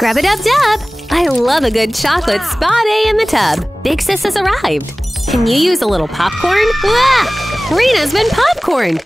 Grub-a-dub-dub! I love a good chocolate spa day in the tub. Big Sis has arrived. Can you use a little popcorn? Ah! Rena's been popcorned!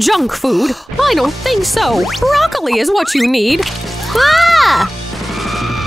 Junk food? I don't think so. Broccoli is what you need. Ah!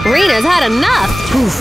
Rena's had enough. Oof.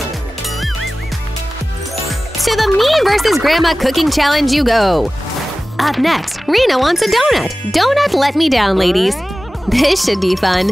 To the me versus grandma cooking challenge you go. Up next, Rena wants a donut. Donut let me down, ladies. This should be fun.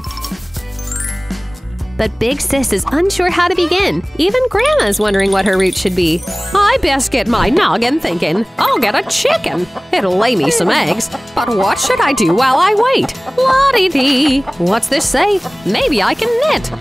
But Big Sis is unsure how to begin. Even Grandma's wondering what her route should be. I best get my noggin thinking. I'll get a chicken. It'll lay me some eggs. But what should I do while I wait? La-dee-dee. What's this say? Maybe I can knit.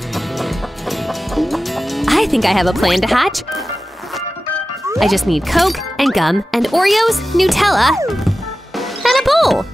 I think I have a plan to hatch. I just need Coke and gum and Oreos, Nutella, and a bowl.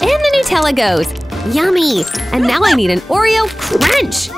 And the Nutella goes. Yummy! And now I need an Oreo crunch!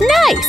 Nice!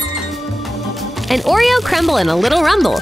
An Oreo crumble and a little rumble.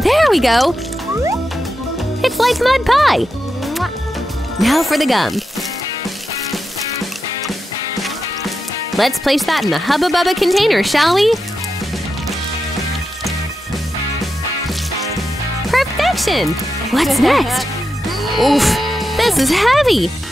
There we go! It's like mud pie! Now for the gum. Let's place that in the Hubba Bubba container, shall we? Perfection! What's next? Oof, this is heavy!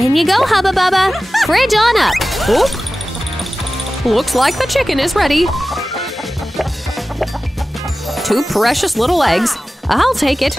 In you go, Hubba Bubba! Fridge on up! Oop. Looks like the chicken is ready. Two precious little eggs. I'll take it.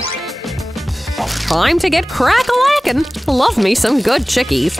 Time to get crack-a-lackin'. Love me some good chickies.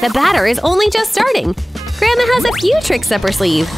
The batter is only just starting. Grandma has a few tricks up her sleeve.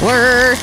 Whir.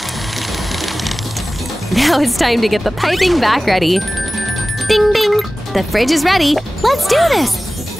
Now it's time to get the piping back ready. The fridge is ready. Let's do this!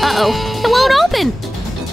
Uh-oh, it won't open!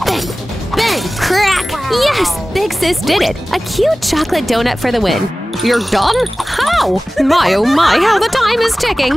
Bang! Bang! Crack! Yes! Big Sis did it! A cute chocolate donut for the win. You're done? How? My oh my, how the time is ticking!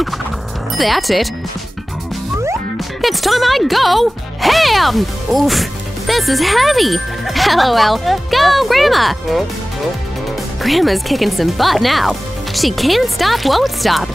That's it. It's time I go! Ham! Oof! This is heavy! LOL! Go, Grandma! Grandma's kicking some butt now. She can't stop, won't stop.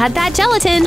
Add that gelatin.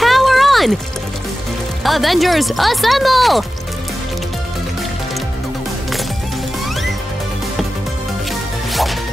Power on! Avengers, assemble!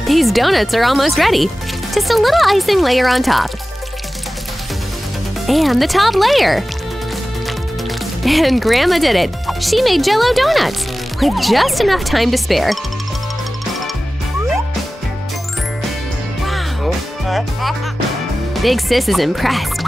These donuts are almost ready. Just a little icing layer on top. And the top layer. And Grandma did it! She made jello donuts! With just enough time to spare. Big Sis is impressed.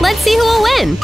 Let's see who will win!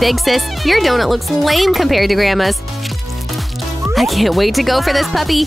Big Sis, your donut looks lame compared to Grandma's. I can't wait to go for this puppy!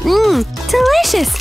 Mmm, delicious!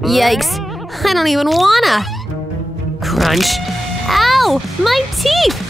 Yikes! I don't even wanna! Crunch! Ow! My teeth!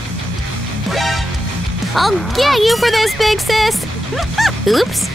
I'll get you for this, big sis! Oops!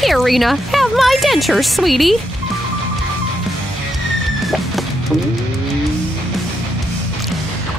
Here, Rena, have my dentures, sweetie!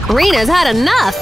Rena's had enough!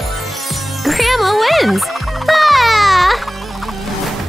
Grandma wins! Ah!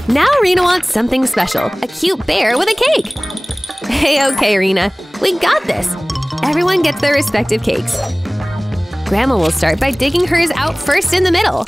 Now Rena wants something special. A cute bear with a cake! Hey, okay, Rena. We got this! Everyone gets their respective cakes. Grandma will start by digging hers out first in the middle.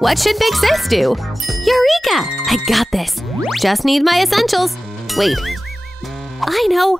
What should Big Sis do? Eureka! I got this! Just need my essentials. Wait. I know!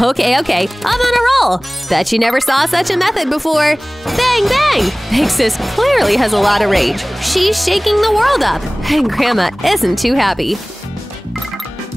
Okay, okay, I'm on a roll! Bet you never saw such a method before! Bang, bang! Big Sis clearly has a lot of rage. She's shaking the world up, and Grandma isn't too happy.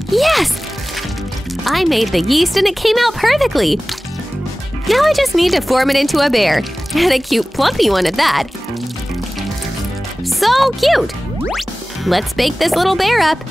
Yes! I made the yeast and it came out perfectly! Now I just need to form it into a bear, and a cute plumpy one at that. So cute! Let's bake this little bear up.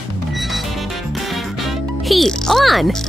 Heat on!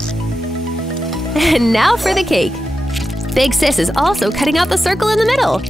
And now for the cake. Big Sis is also cutting out the circle in the middle.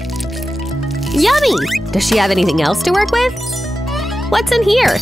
Yummy! Does she have anything else to work with? What's in here?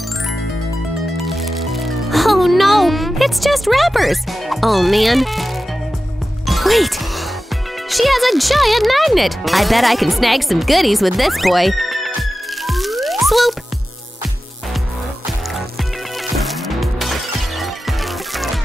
Oh no! It's just wrappers! Oh man. Wait! She has a giant magnet! I bet I can snag some goodies with this boy. Swoop!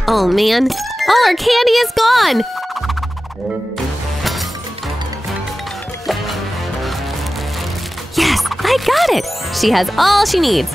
Oh man, all our candy is gone! Yes, I got it! She has all she needs.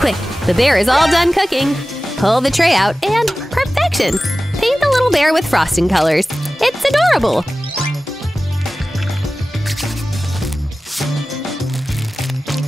Quick, the bear is all done cooking. Pull the tray out and perfection! Paint the little bear with frosting colors. It's adorable!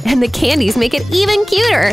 And the candies make it even cuter!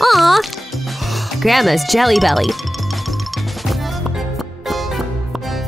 Aw! Grandma's Jelly Belly.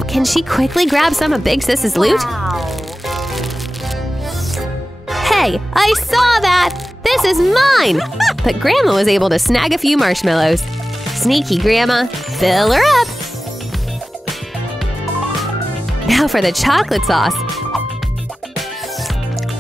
Can she quickly grab some of Big Sis's loot? Hey, I saw that! This is mine! But Grandma was able to snag a few marshmallows. Sneaky Grandma, fill her up! Now for the chocolate sauce.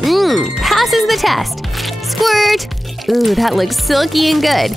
Mmm, passes the test. Squirt! Ooh, that looks silky and good.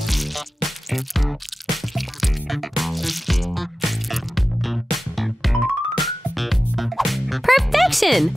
Perfection!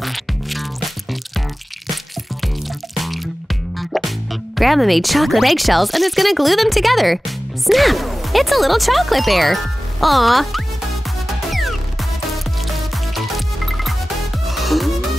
Grandma made chocolate eggshells and is gonna glue them together. Snap! It's a little chocolate bear! Aw!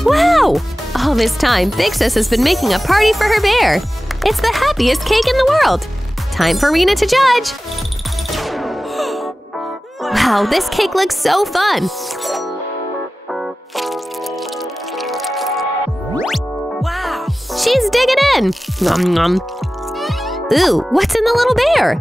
Wow! All this time, Sis has been making a party for her bear! It's the happiest cake in the world! Time for Rena to judge! Wow, this cake looks so fun! Digging in! Nom nom. Ooh, what's in the little bear?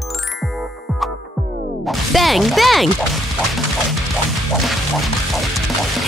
Bang, bang!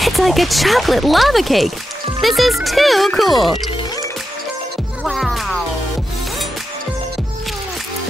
It's like a chocolate lava cake! This is too cool! Wow!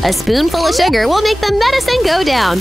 A spoonful of sugar will make the medicine go down!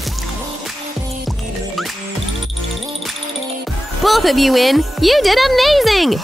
Both of you win! You did amazing!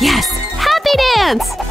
Yes! Happy dance!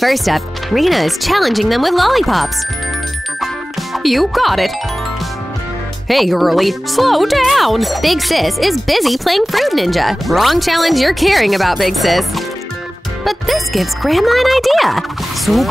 First up, Rena is challenging them with lollipops. You got it! Hey, girly, slow down! Big Sis is busy playing Fruit Ninja. Wrong challenge you're caring about, Big Sis. But this gives Grandma an idea. Swoop.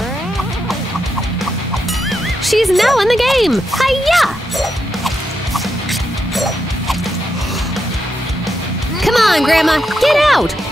She's now in the game! Hiya! Come on, Grandma, get out!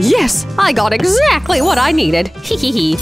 Yes, I got exactly what I needed. Hee hee hee.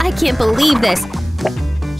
I can't believe this.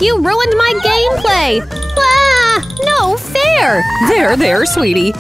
You ruined my gameplay! Ah! No fair! There, there, sweetie.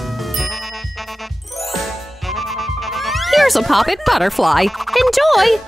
Here's a poppet butterfly. Enjoy!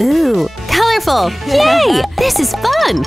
Ooh, colorful! Yay! this is fun!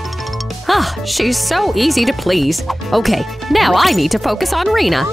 Ah, she's so easy to please. Okay, now I need to focus on Rena.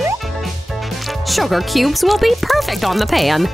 Sugar cubes will be perfect on the pan.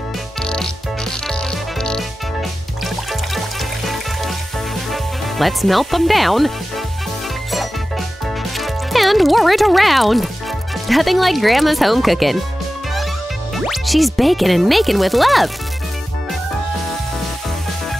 Let's melt them down. And whir it around. Nothing like Grandma's home cooking. She's baking and making with love.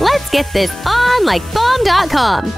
Let's get this on like bomb.com.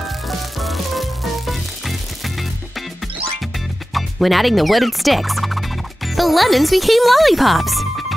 When adding the wooded sticks, the lemons became lollipops.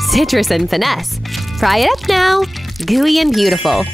Citrus and finesse. Fry it up now. Gooey and beautiful.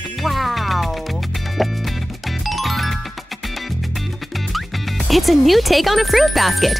It's a new take on a fruit basket.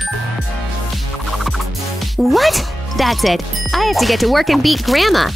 What? That's it. I have to get to work and beat Grandma.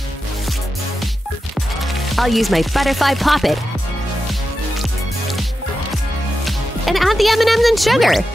I'll use my butterfly poppet. And add the M&Ms and sugar.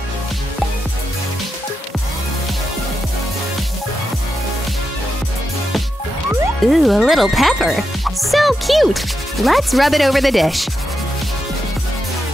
Ooh, a little pepper. So cute! Let's rub it over the dish.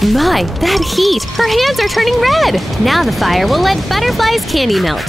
My, that heat! Her hands are turning red! Now the fire will let Butterfly's candy melt.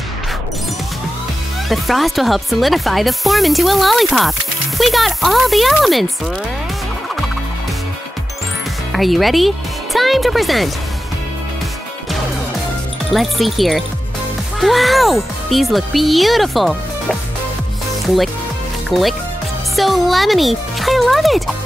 The frost will help solidify the form into a lollipop. We got all the elements! Are you ready? Time to present! Let's see here. Wow! These look beautiful! Click, click. So lemony! I love it!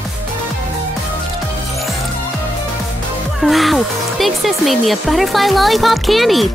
Wow, Big Sis made me a butterfly lollipop candy.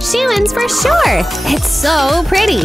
She wins for sure. It's so pretty.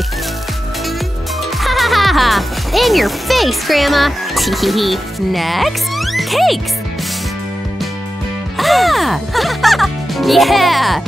Ha ha ha ha! In your face, Grandma. Teehee. Next, cakes. Ah! yeah!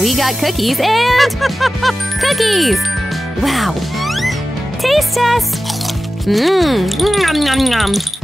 We got cookies and cookies. Wow. Taste test. Mmm. Nom nom nom.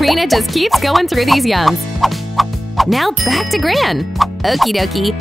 Rena just keeps going through these yums. Now back to Gran. Okie dokie.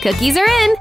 Cookies are in.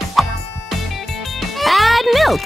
Add milk.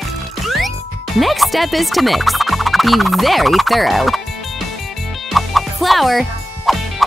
Next step is to mix. Be very thorough. Flour.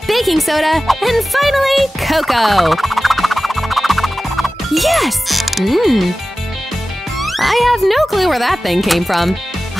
Baking soda. And finally, cocoa. Yes! Mmm. I have no clue where that thing came from.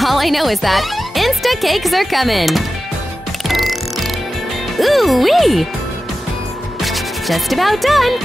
All I know is that Insta cakes are coming. Ooh wee! Just about done.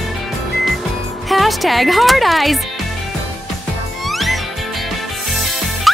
Hashtag hard eyes.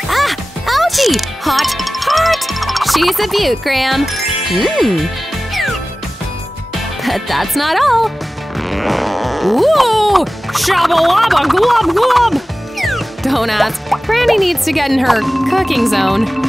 Ah! Ouchie! Hot! Hot! She's a beaut, Graham. Mmm. But that's not all. Ooh! Shabba glub glub! Don't ask. Granny needs to get in her cooking zone.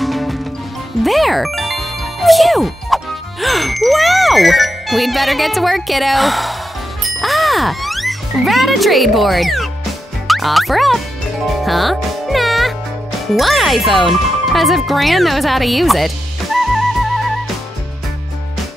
There! Phew! Wow! We'd better get to work, kiddo. Ah! Rata trade board. Offer up. Huh? Nah. One iPhone. As if Gran knows how to use it.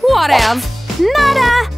Whatever. Nada.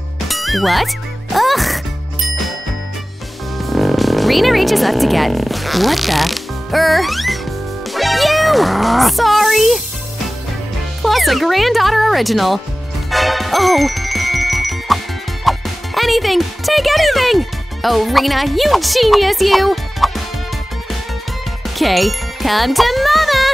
What? Ugh. Rena reaches up to get. What the? Er. You! Sorry. Plus a granddaughter original. Oh. Anything! Take anything! Oh, Rena, you genius, you! Okay, come to Mama!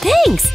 Thanks!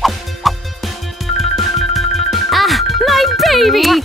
Ah, my baby!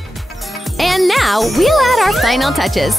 And now we'll add our final touches.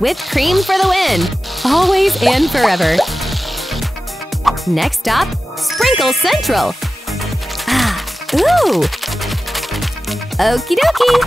With cream for the win! Always and forever. Next stop, Sprinkle Central! Ooh! Okie dokie!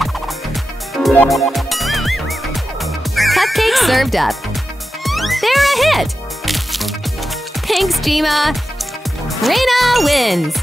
Cupcakes served up. They're a hit! Thanks, Jima! Reina wins!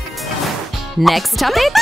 Next topic?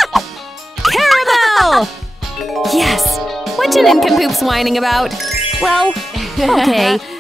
Caramel! Yes! What you nincompoops whining about? Well, okay.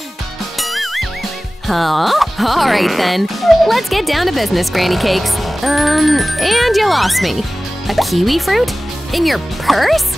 Huh? Alright then. Let's get down to business, Granny Cakes. Um, and you lost me. A kiwi fruit? In your purse?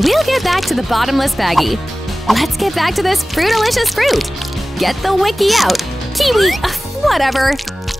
We'll get back to the bottomless baggie. Let's get back to this fruitalicious fruit. Get the wiki out. Kiwi, uh, whatever.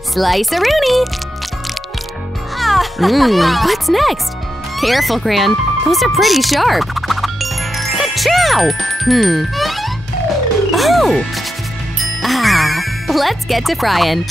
Slice a rooney. Mmm, what's next? Careful, Gran. Those are pretty sharp. Ka-chow! Hmm. Oh! Ah, let's get to frying.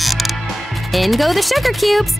In go the sugar cubes.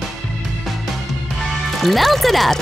Melt it up.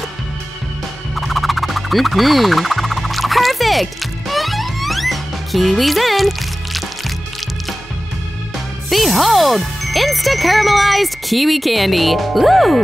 Mm-hmm. Perfect! Kiwis in. Behold! Insta caramelized kiwi candy. Ooh!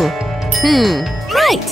Hmm, right.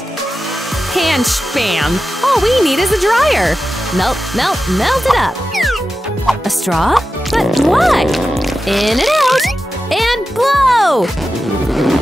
Hand spam. All we need is a dryer. Melt, melt, melt it up. A straw? But why? In and out. And blow!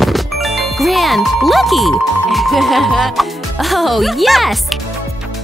Grand, lucky! oh, yes!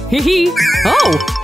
Hee hee! Oh!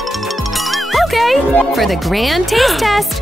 Okay, for the grand taste test.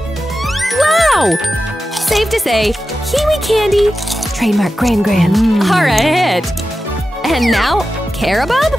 Wow! Safe to say, kiwi candy, trademark Grand Grand, are a hit. And now, Carabub?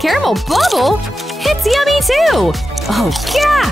Caramel Bubble? It's yummy too! Oh, yeah!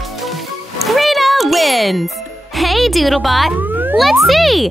Rena wins! Hey, Doodlebot! Let's see!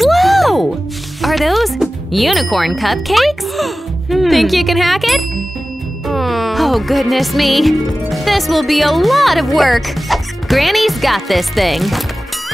Whoa! Are those unicorn cupcakes? Hmm. Think you can hack it? Hmm. Oh, goodness me. This will be a lot of work. Granny's got this thing.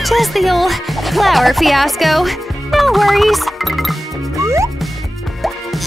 Just the old flour fiasco. No worries.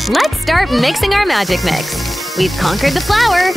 Let's start mixing our magic mix. We've conquered the flour.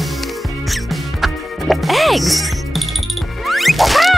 Eggs!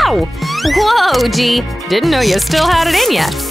Ow! Whoa, G! Didn't know you still had it in ya.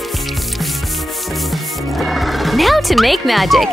Now to make magic.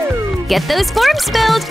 Get those forms filled!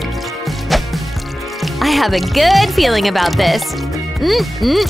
I have a good feeling about this. Mmm, mmm,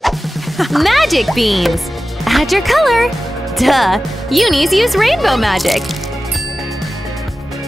mmm. magic beans! Add your color! Duh! Unis use rainbow magic!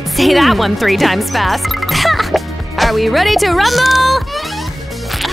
Say that hmm. one three times fast. Are we ready to rumble?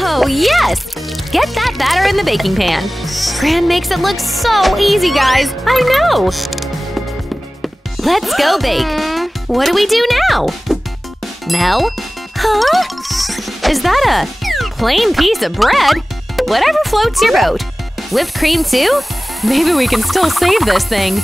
Oh, yes! Get that batter in the baking pan. Gran makes it look so easy, guys! I know! Let's go bake! What do we do now? Mel? Huh? Is that a plain piece of bread? Whatever floats your boat. Whipped cream too? Maybe we can still save this thing.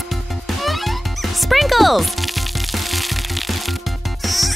Sprinkles!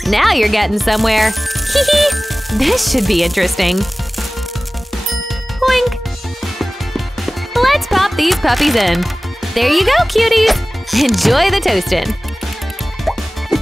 Now you're getting somewhere. Hee hee! This should be interesting. Pop these puppies in. There you go, cuties! Enjoy the toasting.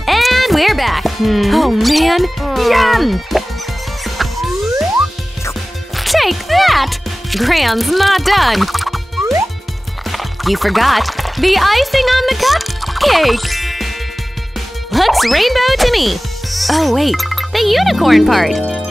And we're back. Hmm. Oh man, yum! Take that! Gran's not done. You forgot the icing on the cupcake. Looks rainbow to me. Oh wait, the unicorn part.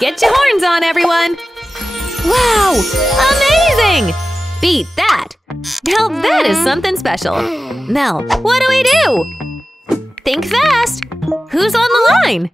Get your horns on, everyone! Wow! Amazing! Beat that! Now that is something special. Mel, what do we do? Think fast! Who's on the line?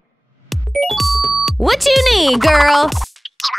What you need, girl?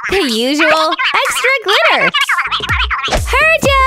The usual extra glitter! Heard ya!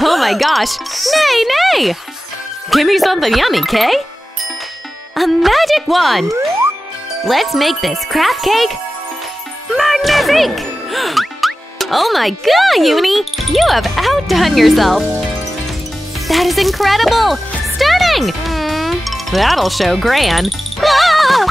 Oh my gosh! Nay, nay! Give me something yummy, Kay! A magic wand! Let's make this crap cake magnifique! Oh my god, Uni! You have outdone yourself! That is incredible! Stunning! That'll show Gran. Ah!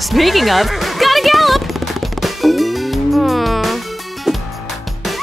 Speaking of, gotta gallop!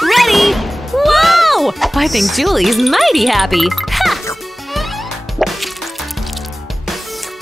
Ready! Whoa! I think Julie's mighty happy. Ha!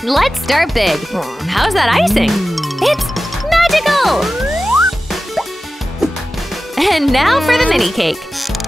Let's start big. How's that icing? It's magical! And now for the mini cake.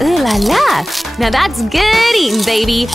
Ooh la la! Now that's good eating, baby!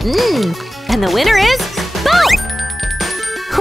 Mmm! And the winner is both!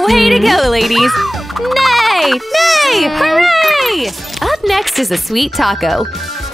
Way to go, ladies! Nay! Nay! Hooray! Up next is a sweet taco.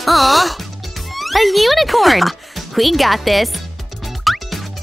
Aw! A unicorn! we got this!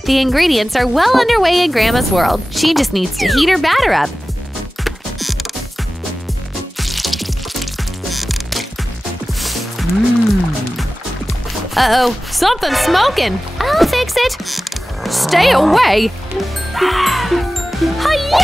The ingredients are well underway in Grandma's world. She just needs to heat her batter up. Mmm. Uh-oh, something's smoking! I'll fix it! Stay away! Hi-ya!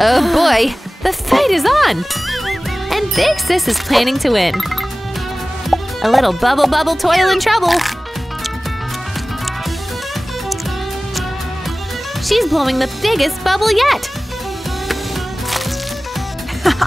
Oh boy, the fight is on! And Big Sis is planning to win. A little bubble bubble toil in trouble. She's blowing the biggest bubble yet!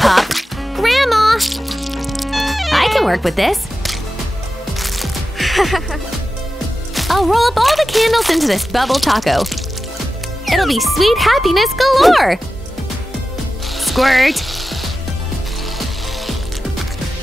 Pop! Grandma! I can work with this. I'll roll up all the candles into this bubble taco. It'll be sweet happiness galore! Squirt!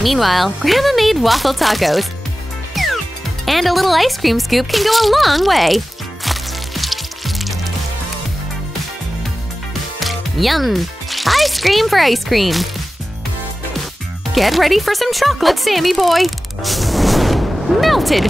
Meanwhile, Grandma made waffle tacos. And a little ice cream scoop can go a long way. Yum! Ice cream for ice cream! Get ready for some chocolate, Sammy boy! Melted!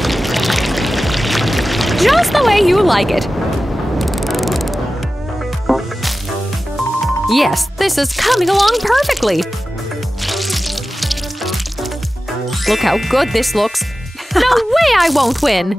Just the way you like it! Yes, this is coming along perfectly! Look how good this looks! No way I won't win!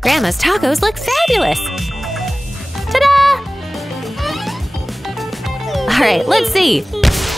Grandma's tacos look fabulous! Alright, let's see.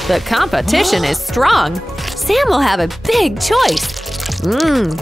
The competition is strong! Sam will have a big choice. Mmm.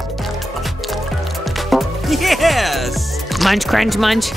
Yes! Munch, crunch, munch!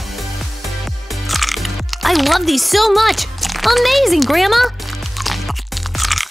I love these so much! Amazing, Grandma!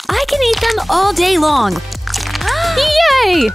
I can eat them all day long. Yay!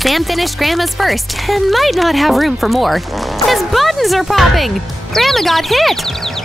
Sam finished Grandma's first and might not have room for more. His buttons are popping! Grandma got hit!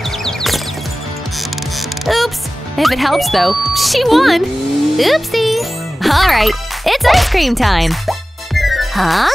Oops! If it helps though, she won! Oopsie! Alright, it's ice cream time! Huh?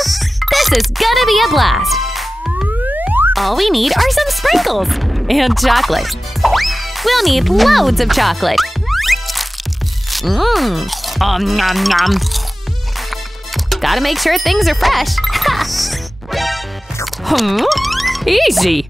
This is gonna be a blast! All we need are some sprinkles! And chocolate! We'll need loads of chocolate! Mmm! Um, nom, nom! Gotta make sure things are fresh! Huh? Easy.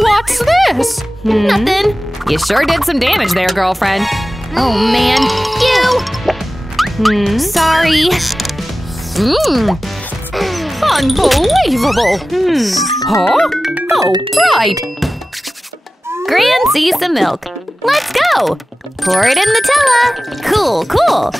What's this? Nothing! You sure did some damage there, girlfriend. Oh man, you! Sorry! Mmm. Unbelievable. Hmm. Huh? Oh, right. Gran sees some milk. Let's go! Pour it in the Nutella! Cool, cool!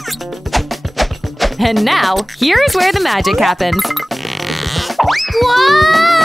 And now, here's where the magic happens. Whoa!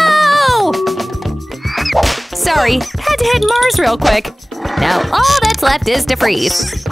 Sorry, had to hit Mars real quick. Now all that's left is to freeze.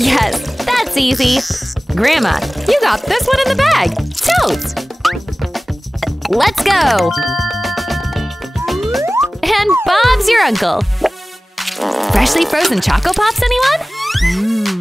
Yes, that's easy. Grandma, you got this one in the bag. Totes! Let's go! And Bob's your uncle. Freshly frozen Choco Pops, anyone?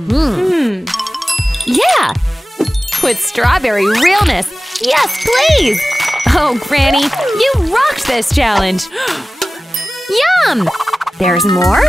Mmm. Yeah! With strawberry realness. Yes, please! Oh, Granny, you rocked this challenge! Yum! There's more?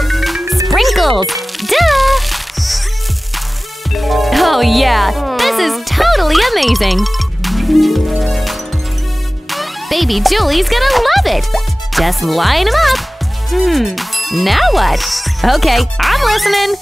Sprinkles! Duh! Oh yeah, this is totally amazing! Baby Julie's gonna love it! Just line them up! Hmm, now what? Okay, I'm listening!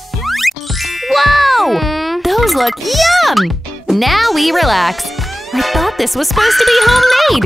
Whoa! Those look yum! Now we relax. I thought this was supposed to be homemade!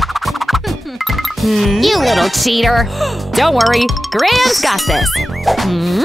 You little cheater! Don't worry, Gran's got this. Hmm?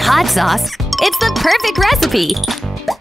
Hot sauce! It's the perfect recipe!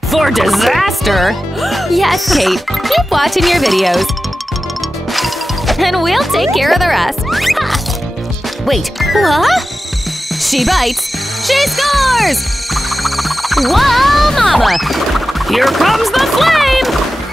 For disaster! Yes, Kate. Keep watching your videos. And we'll take care of the rest. Ha! Wait, what? She bites. She scores! Whoa, mama! Here comes the flame!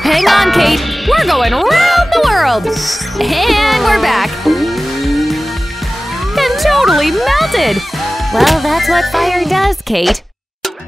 Hang on, Kate. We're going round the world. And we're back. And totally melted. Well, that's what fire does, Kate.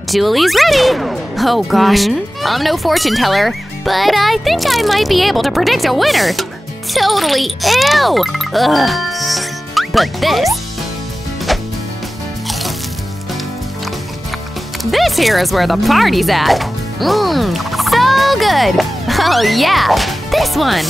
Julie's ready! Oh gosh, hmm? I'm no fortune teller, but I think I might be able to predict a winner! Totally ew! Ugh. But this… This here is where the party's at. Mmm, so good! Oh yeah, this one!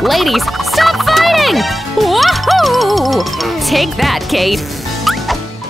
Ladies, stop fighting! Woohoo! Take that, Kate.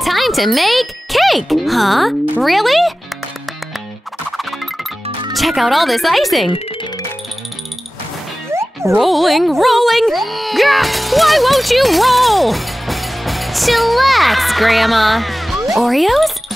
Time to make cake! Huh? Really? Check out all this icing! Rolling, rolling. Why won't you roll? Chillax, Grandma! Oreos?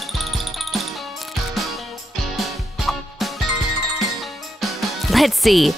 Let's see.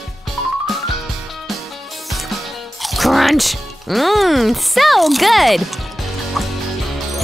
Crunch. Mmm, so good!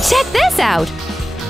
Check this out!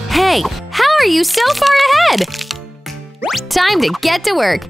Hey, how are you so far ahead? Time to get to work!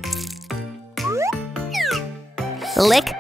Lick!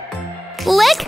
Lick!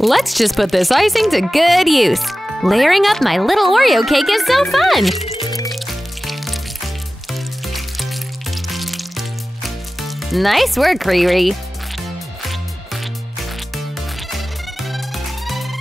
Let's just put this icing to good use! Layering up my little Oreo cake is so fun! Nice work, Riri!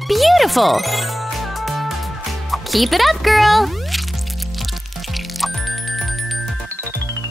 Beautiful! Keep it up, girl!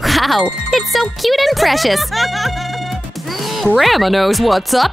Wow, it's so cute and precious! Grandma knows what's up.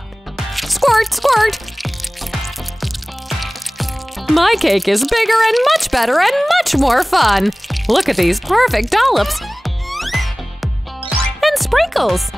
Squirt, squirt. My cake is bigger and much better and much more fun. Look at these perfect dollops. Sprinkles.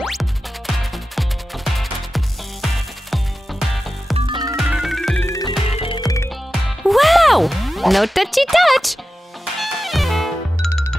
Wow! No touchy touch!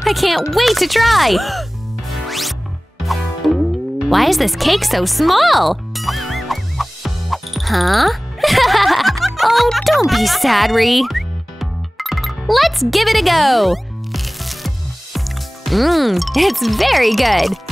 I can't wait to try! Why is this cake so small? Huh? oh, don't be sad, Ree. Let's give it a go! Mmm, it's very good!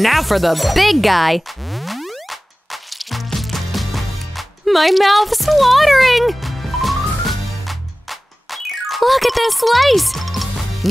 Now for the big guy. My mouth's watering! Look at this slice!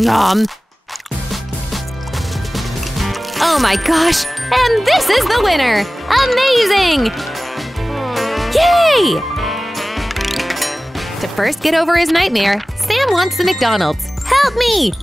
Nom! Oh my gosh! And this is the winner! Amazing! Yay! To first get over his nightmare, Sam wants the McDonald's. Help me!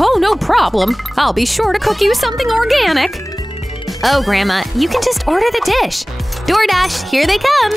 Oh, no problem. I'll be sure to cook you something organic. Oh, Grandma, you can just order the dish. DoorDash, here they come!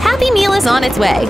Happy Meal is on its way.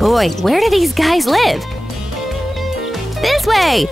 Boy, where do these guys live? This way!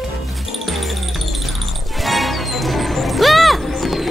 Ah!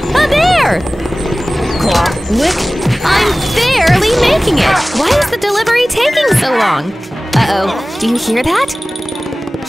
A bear! Click. I'm barely making it! Why is the delivery taking so long? Uh-oh, do you hear that?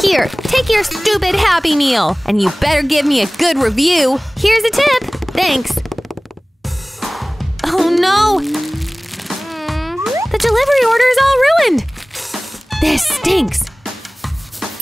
Here, take your stupid Happy Meal! And you better give me a good review! Here's a tip! Thanks! Oh no! The delivery order is all ruined! This stinks!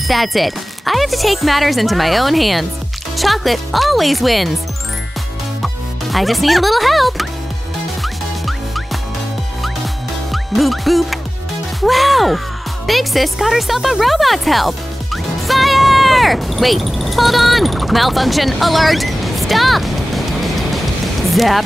That's it. I have to take matters into my own hands. Chocolate always wins! I just need a little help! Boop boop! Wow! Big Sis got herself a robot's help! Fire! Wait, hold on! Malfunction alert! Stop! Zap!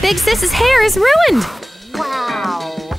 Big Sis's hair is ruined! Wow.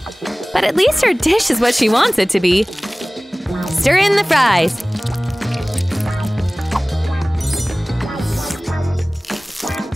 But at least her dish is what she wants it to be. Stir in the fries.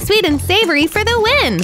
Sweet and savory for the win!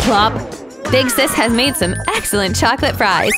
Plop! Big Sis has made some excellent chocolate fries.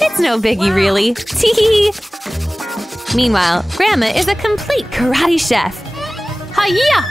It's no biggie, really. Tee Meanwhile, Grandma is a complete karate chef. Hiya!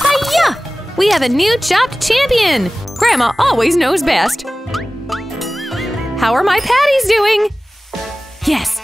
Hiya! We have a new chopped champion! Grandma always knows best. How are my patties doing? Yes.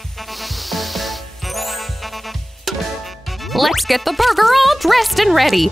Let's get the burger all dressed and ready.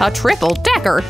A triple decker.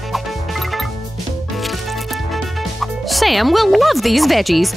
Sam will love these veggies.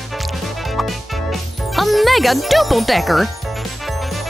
A mega duple decker.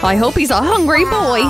I hope he's a hungry boy.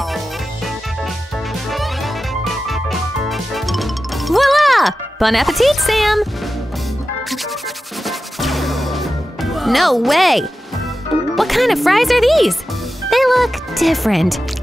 Voila! Bon appetit, Sam! No way! What kind of fries are these? They look different.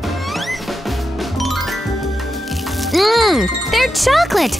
Mmm, they're chocolate!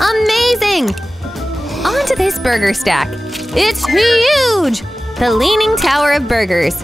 Amazing! Onto this burger stack. It's huge! The Leaning Tower of Burgers.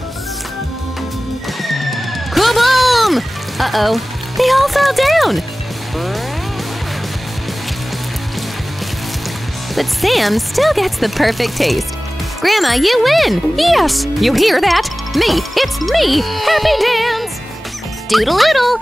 Kaboom! Uh-oh, they all fell down! But Sam still gets the perfect taste. Grandma, you win! Yes! You hear that? Me! It's me! Happy dance! Doodle-oodle!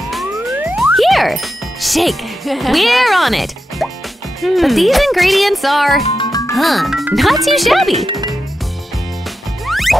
Here! Shake! We're on it! But hmm. these ingredients are… Huh, not too shabby!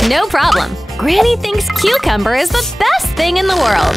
No problem. Granny thinks cucumber is the best thing in the world.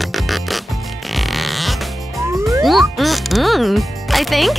Mm-mm-mm, I think.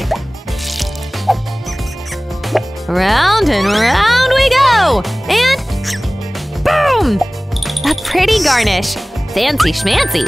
Round and round we go! And… Boom! A pretty garnish. Fancy schmancy.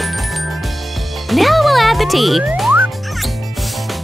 Now we'll add the tea.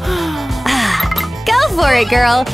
Ah, Go for it, girl!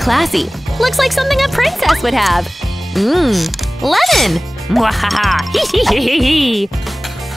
Classy. Looks like something a princess would have. Mmm, lemon! Mwahaha! Hee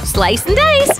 Slice and dice!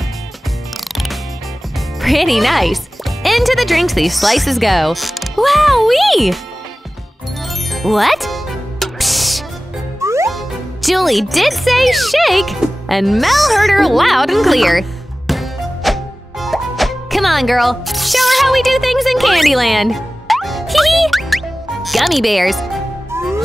Pretty nice. Into the drinks these slices go. Wowee! What? Psh! Julie did say shake, and Mel heard her loud and clear. Come on, girl. Show her how we do things in Candyland. Hee Gummy bears.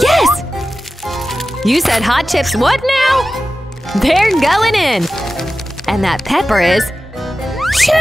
Yes! You said hot chips what now? They're going in. And that pepper is… Shoo!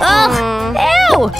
Ugh! Ew!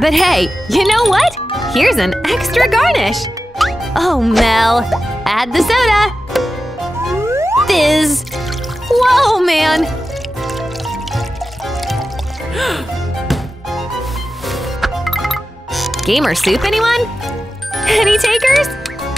But hey, you know what? Here's an extra garnish. Oh, Mel. Add the soda. Fizz. Whoa, man. Gamer soup, anyone? Any takers?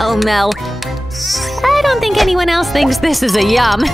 Oh no. I don't think anyone else thinks this is a yum.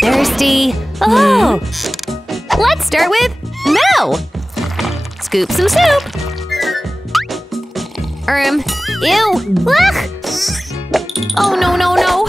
Thirsty. Oh! Let's start with no! Scoop some soup. Um, ew. Ugh. Oh no, no, no.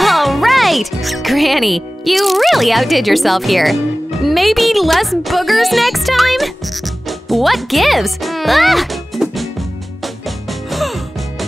All right! Granny, you really outdid yourself here. Maybe less boogers next time? What gives? Ah!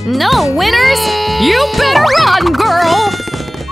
No winners? You better run, girl!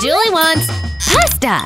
Julie wants pasta.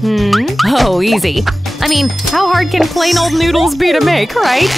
Hmm? Oh, easy. I mean, how hard can plain old noodles be to make, right?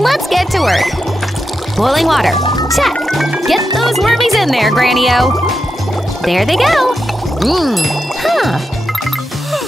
Let's get to work. Boiling water. Check. Get those wormies in there, Granny-O. There they go. Mmm. Huh.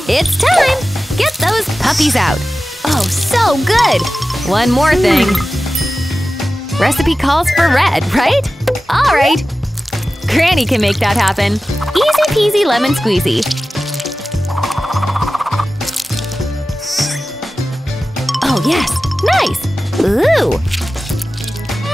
It's time. Get those puppies out. Oh, so good. One more hmm. thing. Recipe calls for red, right? All right. Granny can make that happen. Easy peasy lemon squeezy. Oh, yes. Nice. Ooh.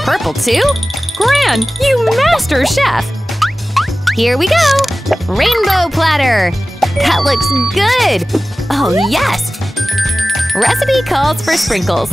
Purple too? Gran, you master chef. Here we go. Rainbow platter. That looks good. Oh, yes. Recipe calls for sprinkles.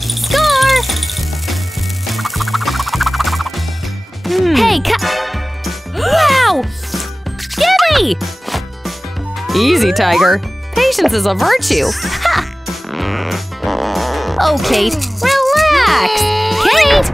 Score! Hmm. Hey, cut! Wow! Gimme! Easy, Tiger. Patience is a virtue. Ha! Oh, Kate, relax! Kate!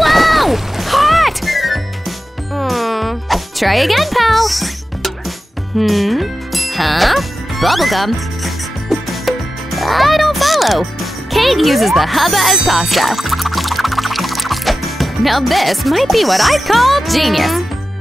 Wow! Hot! Try again, pal. Hmm? Huh? Bubblegum? I don't follow. Kate uses the hubba as pasta. Now this might be what I'd call genius.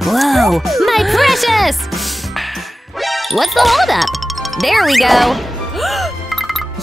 Whoa, my precious! What's the holdup? There we go.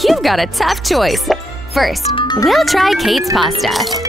You've got a tough choice. First, we'll try Kate's pasta.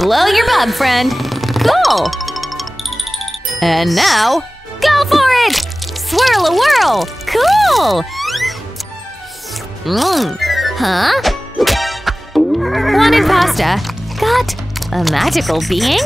Blow your bub, friend. Cool. And now, go for it! Swirl a whirl! Cool! Mmm. Huh? Wanted pasta. Got a magical being?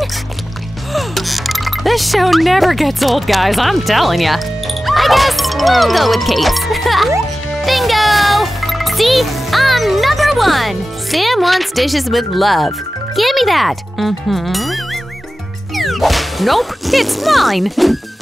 This show never gets old, guys, I'm telling ya. I guess we'll go with Kate's. Bingo! See? I'm number one! Sam wants dishes with love. Give me that. Mm-hmm. Nope, it's mine.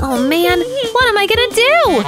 Oh man, what am I gonna do?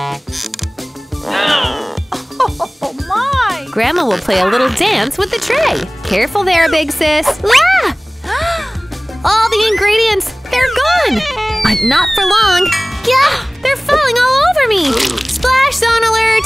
Oh my! Grandma will play a little dance with the tray. Careful there, big sis. Ah! All the ingredients, they're gone! But not for long. Yeah, they're falling all over me. Splash zone alert!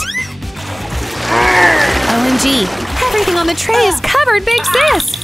OMG, everything on the tray is covered, big sis!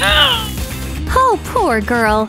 Oh, poor girl.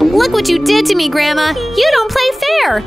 Look what you did to me, Grandma! You don't play fair!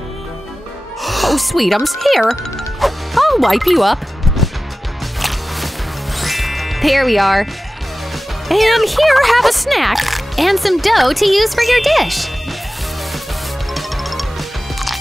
Oh, Sweetums, here! I'll wipe you up. There we are. And here, have a snack! And some dough to use for your dish.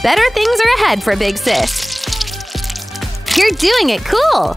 Better things are ahead for Big Sis. You're doing it cool!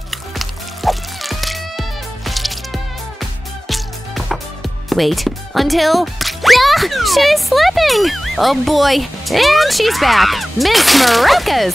Wait, until… Yeah! She's slipping! Oh boy! And she's back! Miss Maracas!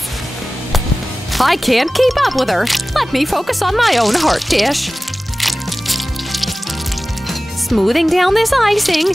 I can't keep up with her. Let me focus on my own heart dish. Smoothing down this icing.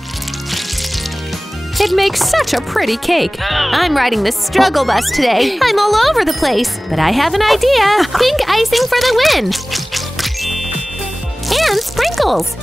It makes such a pretty cake. I'm riding the struggle bus today. I'm all over the place. But I have an idea. Pink icing for the win. And sprinkles.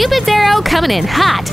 Cupid's arrow coming in hot.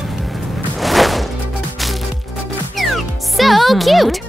So mm-hmm. cute!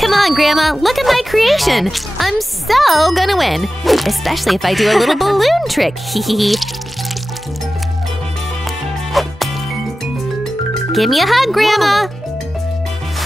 Come on, Grandma, look at my creation! I'm so gonna win! Especially if I do a little balloon trick, hee hee Give me a hug, Grandma!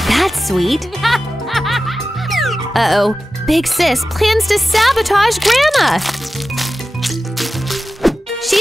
That's sweet! Uh-oh, Big Sis plans to sabotage Grandma!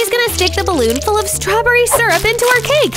Gonna stick the balloon full of strawberry syrup into our cake.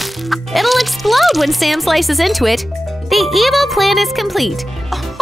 It'll explode when Sam slices into it. The evil plan is complete.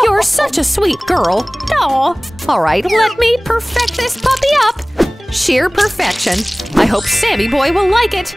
You're such a sweet girl. Aw. All right, let me perfect this puppy up. Sheer perfection. I hope Sammy boy will like it.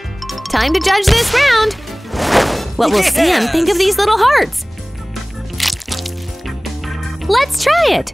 Time to judge this round. What will Sam think of these little hearts? Let's try it.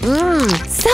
Mmm, so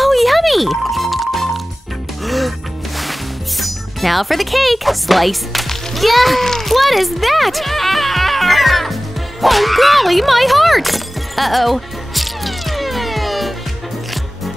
yummy! now for the cake. Slice. Yeah, what is that? Oh golly, my heart! Uh-oh.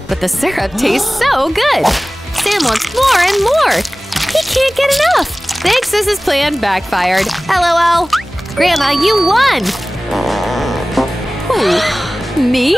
But the syrup tastes so good! Sam wants more and more! He can't get enough! Big Sis's plan backfired. LOL! Grandma, you won! Me?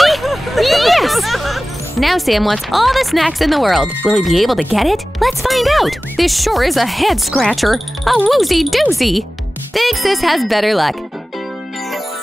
Yes! Now Sam wants all the snacks in the world. Will he be able to get it? Let's find out! This sure is a head scratcher! A woozy doozy! Big Sis has better luck.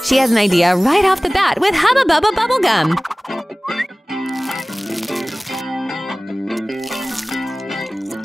She has an idea right off the bat with Hubba Bubba Bubblegum.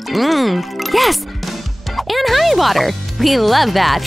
Mmm, yes! And honey water! We love that!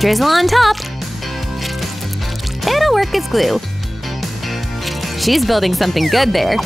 Drizzle on top. It'll work as glue. She's building something good there.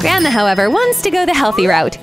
Grandma, however, wants to go the healthy route.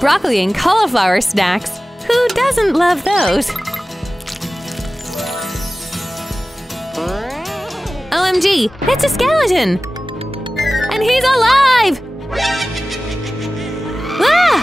Broccoli and cauliflower snacks. Who doesn't love those? OMG, it's a skeleton! And he's alive! Ah!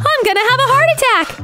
I'm gonna have a heart attack!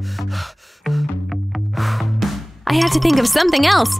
I have to think of something else.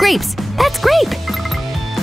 Grapes, that's grape!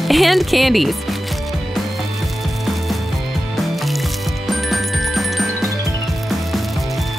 And candies.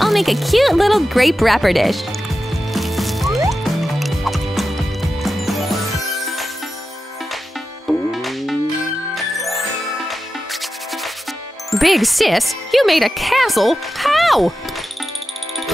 I'll make a cute little grape wrapper dish. Big sis, you made a castle? How?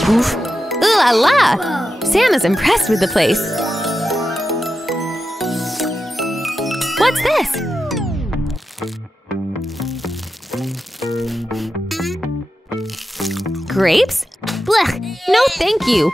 Oof. Ooh la la! Sam is impressed with the place. What's this? Grapes? Blech! No thank you!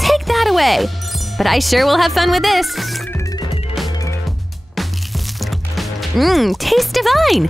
Take that away! But I sure will have fun with this! Mmm, tastes divine!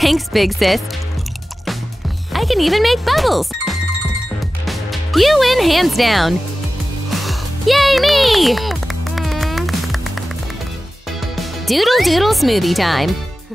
Thanks, big sis! I can even make bubbles! You win hands down! Yay me! Doodle doodle smoothie time!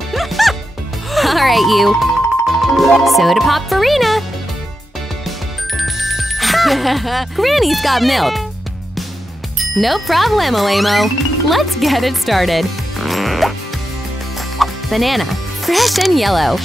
Alright, you! Soda pop for Rena! Granny's got milk! No problemo, Amo! Let's get it started! Banana, fresh and yellow.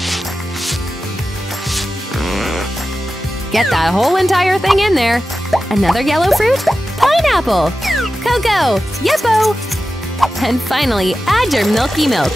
Get that whole entire thing in there. Another yellow fruit? Pineapple! Cocoa! Yeppo! And finally, add your milky milk.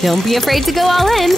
Don't be afraid to go all in.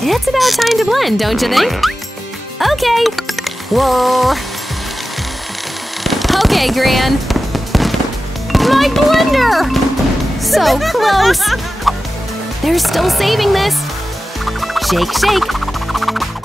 It's about time to blend, don't you think? Okay. Whoa. Okay, Gran. My blender! So close! They're still saving this! Shake, shake!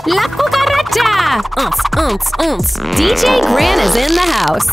La cucaracha! Unce, unce, unce! DJ Gran is in the house!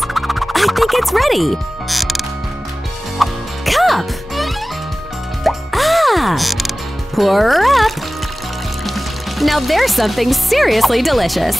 I think it's ready! Cup! Ah! Pour her up! Now there's something seriously delicious!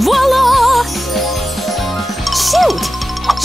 Voila! Shoot!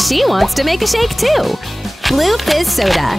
She wants to make a shake too! Blue Fizz Soda.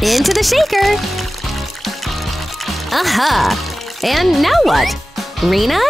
Into the shaker! Aha! And now what? Rena?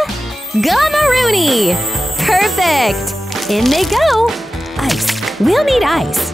Gummaroony! Perfect! In they go! Ice. We'll need ice.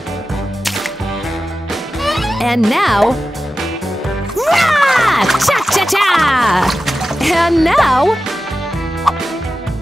And now… Cha-cha-cha! And now…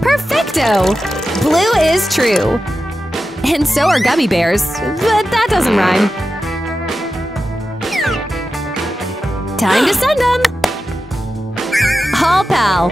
Perfecto! Blue is true. And so are gummy bears, but that doesn't rhyme. Time to send them! All pal!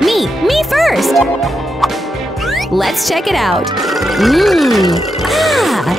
Me, me first! Let's check it out. Mmm. Ah.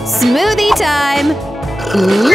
Smoothie time. Mm.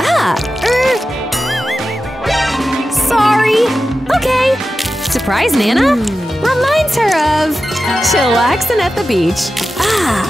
Ah. Er. Sorry. Okay. Surprise, Nana? Reminds her of chillaxing at the beach. Ah.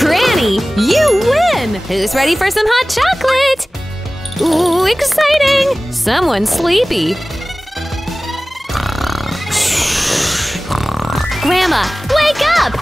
Granny, you win! Who's ready for some hot chocolate? Ooh, exciting! Someone's sleepy. Grandma, wake up!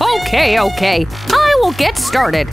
Okay, okay. I will get started.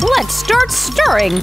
Let's start stirring.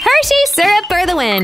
Hershey syrup for the win!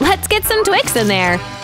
Let's get some Twix in there.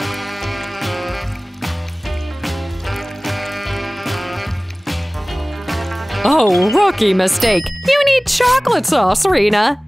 Oh, rookie mistake. You need chocolate sauce, Rena.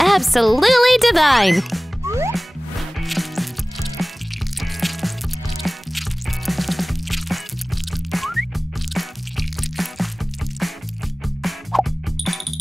Absolutely divine!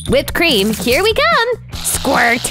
Whipped cream, here we come! Squirt!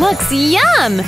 Looks yum!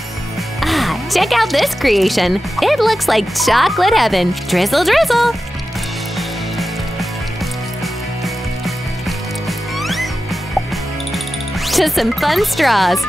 Check out this creation! It looks like chocolate heaven! Drizzle, drizzle! To some fun straws!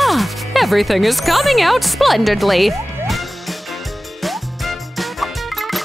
Ah, everything is coming out splendidly.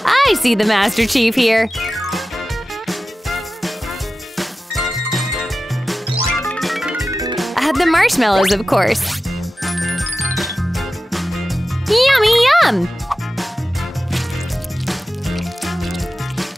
I see the Master Chief here! Add the marshmallows, of course! Yummy yum!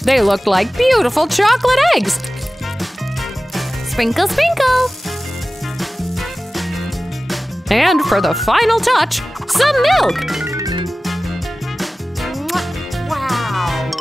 They look like beautiful chocolate eggs. Sprinkle, sprinkle! And for the final touch, some milk. Wow.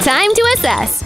Time to assess!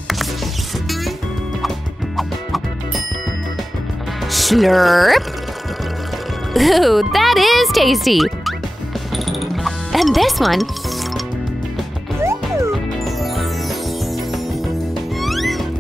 Slurp! Ooh, that is tasty! And this one!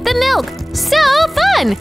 The milk! So fun!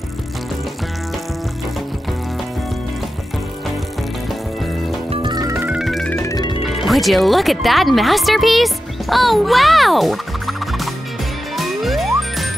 Would you look at that masterpiece? Oh, wow!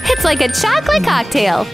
It's like a chocolate cocktail!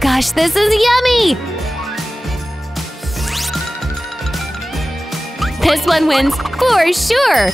Gosh, this is yummy! This one wins for sure!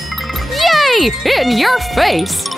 Yay! In your face.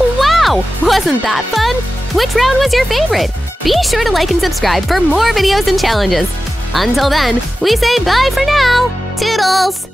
wow! Wasn't that fun? Which round was your favorite? Be sure to like and subscribe for more videos and challenges. Until then, we say bye for now! Toodles!